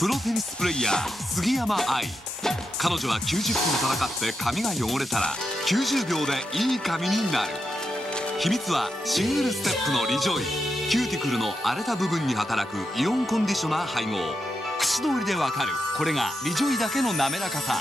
プロテニスプレイヤー杉山愛。彼女は90分戦って髪が汚れたら90秒でいい髪になる。秘密はシングルステップのリジョイ。キューティクルの荒れた部分に働くイオンコンディショナー配合。櫛通りでわかる。これがリジョイだけの滑らかさ。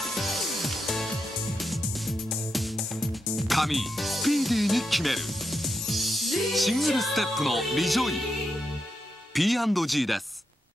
髪スピーディーに決める。シングルステップのリジョイ。P&G です。